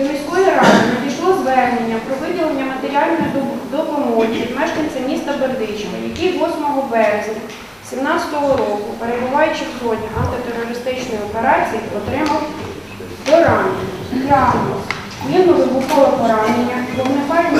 До міської ради надійшло звернення про виділення матеріальної допомоги від мешканця міста Бердичева, який 8 березня 2017 року, перебуваючи в зоні антитерористичної операції, отримав поранення, діагноз, мінно-вибухове поранення, вогнепальні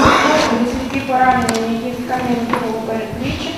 сліпі поранення, які тканин лівого передпліччя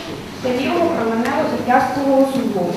та лівого променево зап'ясткового суглобу.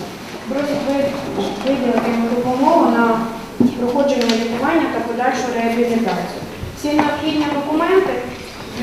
Просить ви- виділити йому допомогу на проходження лікування та подальшу реабілітацію. Всі необхідні документи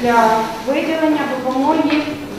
для виділення допомоги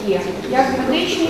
є, як медичні,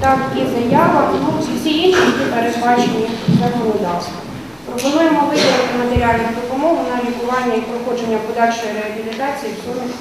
так і заява, ну, всі інші, які передбачені законодавством. Пропонуємо виділити матеріальну допомогу на лікування і проходження подальшої реабілітації в сумі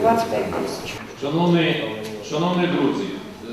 25 тисяч. Шановні, шановні друзі,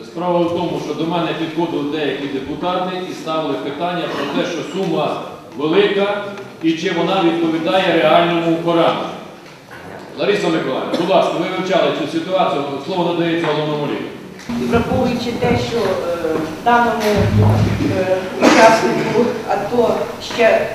справа в тому, що до мене підходили деякі депутати і ставили питання про те, що сума велика і чи вона відповідає реальному пораненню. Лариса Миколаївна, будь ласка, ви вивчали цю ситуацію, слово надається головному лікарю. Враховуючи те, що е, даному е, учаснику АТО ще, е,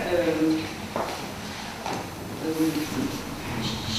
е,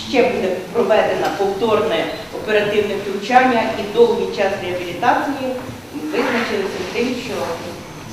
ще буде проведено повторне оперативне втручання і довгий час реабілітації, визначилися тим, що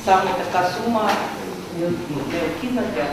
саме така сума необхідна для,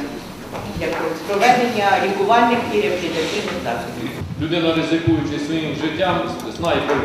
проведення лікувальних і реабілітаційних заходів. Людина, ризикуючи своїм життям, снайпер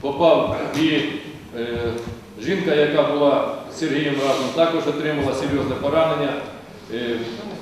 попав і е, жінка, яка була з Сергієм разом, також отримала серйозне поранення, е,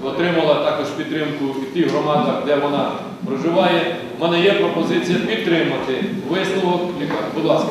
отримала також підтримку в тих громадах, де вона проживає. У мене є пропозиція підтримати висновок лікаря. Будь ласка.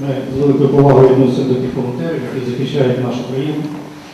Ми з великою повагою відносимо до тих волонтерів, які захищають нашу країну,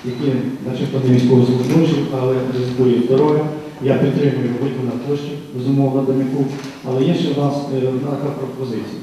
які начебто не військовослужбовці, але ризикують здоров'я. Я підтримую роботу на площі, безумовно, доміку, але є ще в нас е, одна така пропозиція.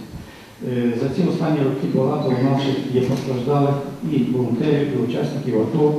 Е, За ці останні роки багато наших є постраждалих і волонтерів, і учасників АТО.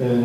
Е,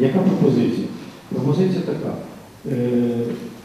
Яка пропозиція? Пропозиція така.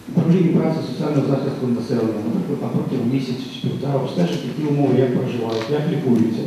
Управління праці соціального захисту населення, наприклад, протягом місяця чи півтора обстежити ті умови, як проживають, як лікуються.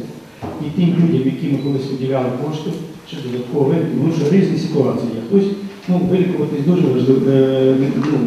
І тим людям, які ми колись виділяли кошти, ще додатково виліку, тому що різні ситуації є. Хтось ну, вилікуватись дуже важливо, е, ну,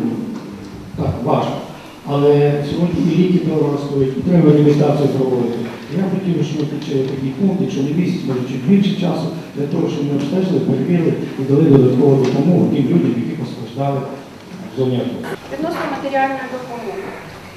так, важко. Але сьогодні і ліки дорого стоять, і треба реабілітацію проводити. Я хотів, щоб ми включили такий пункт, якщо не місяць, може чуть більше часу, для того, щоб ми обстежили, перевірили і дали додаткову допомогу тим людям, які постраждали в зоні АТО. Відносно матеріальної допомоги.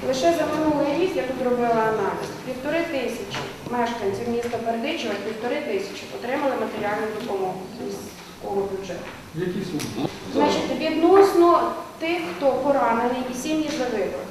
Лише за минулий рік я тут робила аналіз. Півтори тисячі мешканців міста Бердичева, півтори тисячі отримали матеріальну допомогу з міського бюджету. Які суми? Значить, відносно тих, хто поранений і сім'ї загиблих.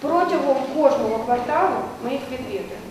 Протягом кожного кварталу ми їх відвідуємо.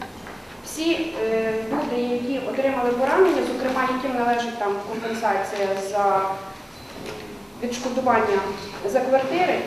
Всі е, люди, які отримали поранення, зокрема, яким належить там компенсація за відшкодування за квартири,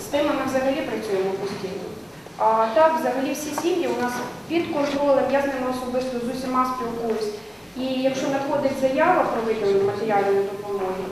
з тими ми взагалі працюємо постійно. А так, взагалі, всі сім'ї у нас під контролем, я з ними особисто з усіма спілкуюсь. І якщо надходить заява про виділення матеріальної допомоги,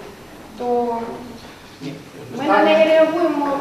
то ми на неї реагуємо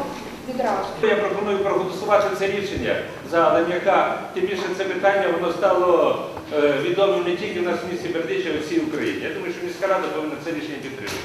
відразу. Я пропоную проголосувати це рішення за Лем'яка. Тим більше це питання воно стало е, відомим не тільки в нас в місті Бердича, а й всій Україні. Я думаю, що міська рада повинна це рішення підтримати.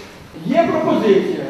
Є пропозиція.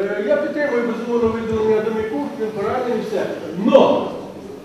Е, Я підтримую безумовно виділення доміку, він поранений і все. Но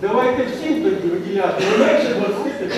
давайте всім тоді виділяти не менше 25 тисяч.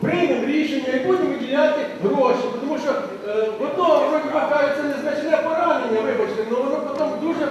Приймемо рішення і будемо виділяти гроші, тому що е, в одного вроді кажуть, це незначне поранення, вибачте, але воно потім дуже е,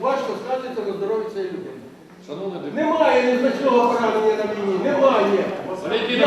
важко скажеться на здоров'я цієї людини. Шановний депутат. Немає незначного поранення на війні, немає. Валентина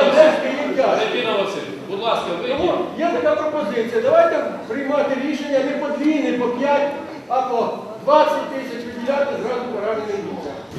Васильівна, будь ласка, Тому вийдіть. є така пропозиція. Давайте приймати рішення не по дві, не по п'ять, а по 20 тисяч виділяти зразу пораненим бійцям.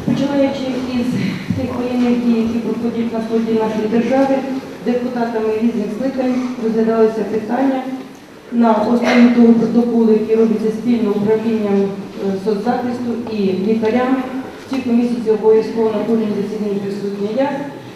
Починаючи із тих воєнних дій, які проходять на сході нашої держави, депутатами різних скликань розглядалися питання на основі того протоколу, який робиться спільно управлінням е, соцзахисту і лікарями. В цій комісії обов'язково на кожній засіданні присутня я.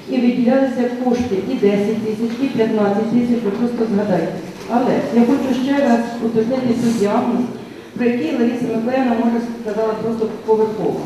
І виділялися кошти і 10 тисяч, і 15 тисяч, ви просто згадайте. Але я хочу ще раз уточнити цей діагноз, про який Лариса Миколаївна, може, сказала просто поверхово.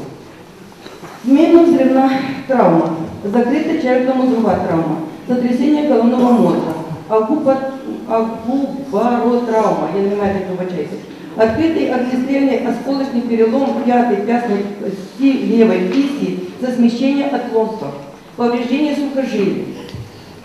Мінно-взривна травма, закрита черепно-мозгова травма, сотрясіння головного мозга, агуба- агубаротравма, я не медик, вибачаюся, Открытый огнестрельный осколочный перелом пятой пястной кости левой кисти со смещением отклонства, повреждение сухожилий,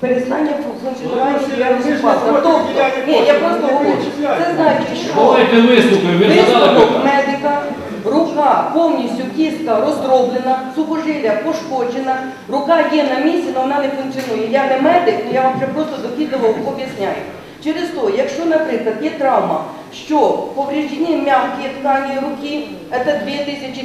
переслання функціонування серйозного спазму. Тобто, ні, я просто говорю, це значить, що Давайте вислухаємо, ви задали Висновок питання. медика, рука повністю кістка роздроблена, сухожилля пошкоджена, рука є на місці, але вона не функціонує. Я не медик, але я вам вже просто докидливо об'ясняю. Через то, якщо, наприклад, є травма, що повреждені м'які ткані руки, це 2 тисячі,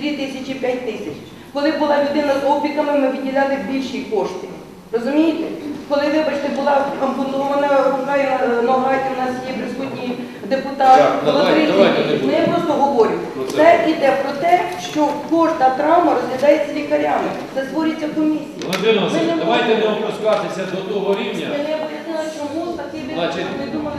3 тисячі, 5 тисяч. Коли була людина з опіками, ми виділяли більші кошти. Розумієте? Коли, вибачте, була ампутована рука і е, нога, і у нас є присутній депутат, Так, було давай- 30 давайте не тисяч. Ну, просто говорю. Про це. Це йде про те, що кожна травма розглядається лікарями. Це створюється комісія. Володимир Васильович, давайте не опускатися до того рівня, Я не об'яснила, чому такі значить, ми думали,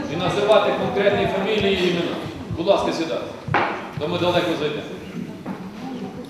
і що... називати конкретні фамілії і імена. Будь ласка, сідайте. То ми далеко зайдемо.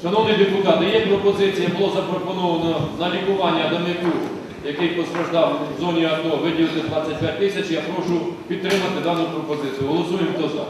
Шановні депутати, є пропозиція, було запропоновано на лікування Адамику, який постраждав в зоні АТО, виділити 25 тисяч. Я прошу підтримати дану пропозицію. Голосуємо, хто за.